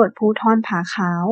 วจภูธรผาขาว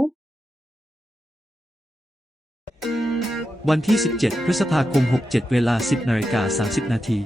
วันที่ 17 พฤษภาคม 67 เวลา 10นาฬิกา30 นาที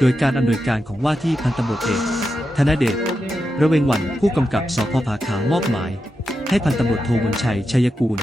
โดยการอำนวยการของว่าที่พันตำรวจเอก ธนเดช ระเวงวัน ผู้กำกับสพผาขาวมอบหมาย ให้พันตำรวจโทมนชัย ชัยกูล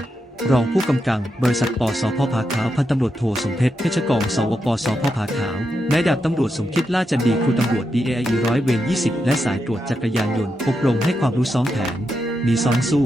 รองผู้กำกับบริษัทปสพผาขาว พันตำรวจโทสมเพชรเพชรกองสวปสพผาขาวนายดาบตำรวจสมคิดล่าจันดีครูตำรวจ DAI ร้อยเวร20 และสายตรวจจักรยานยนต์อบรมให้ความรู้ซ้อมแผน หนีซ้อนสู้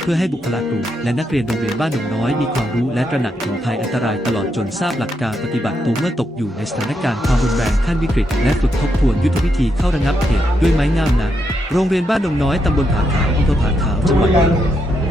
เพื่อให้บุคลากรและนักเรียนโรงเรียนบ้านหนุ่มน้อยมีความรู้และตระหนักถึงภัยอันตรายตลอดจนทราบหลักการปฏิบัติตัวเมื่อตกอยู่ในสถานการณ์ความรุนแรงขั้นวิกฤต และฝึกทบทวนยุทธวิธีเข้าระงับเหตุด้วยไม้งามนะโรงเรียนบ้านดงน้อยตำบลผาขาวอำเภอผาขาวจังหวัดเลย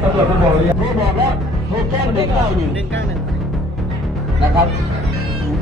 ตำรวจมาบอกเลยโทรบอกแล้วโทรแจ้งหนึ่งเก้าหนึ่งหนึ่งเก้าหนึ่งนะครับ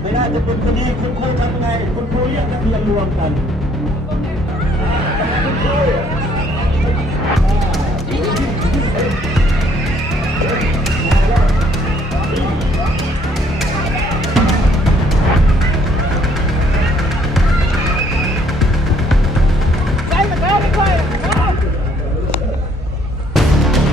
ไม่น่าจะเป็นคดีคุณครูทำไงคุณครูเรียกนักเรียนรวมกันคน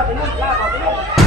อ่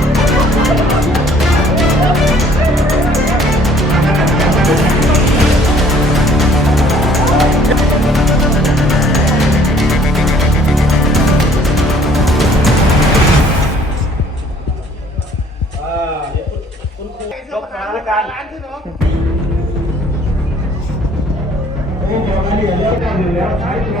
ยวสายรว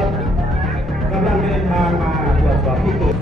กำลังเดินทางมาตรวจสอบที่เกิด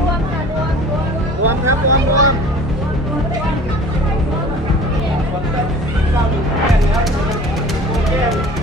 รวมครับรวมรวมแก้ว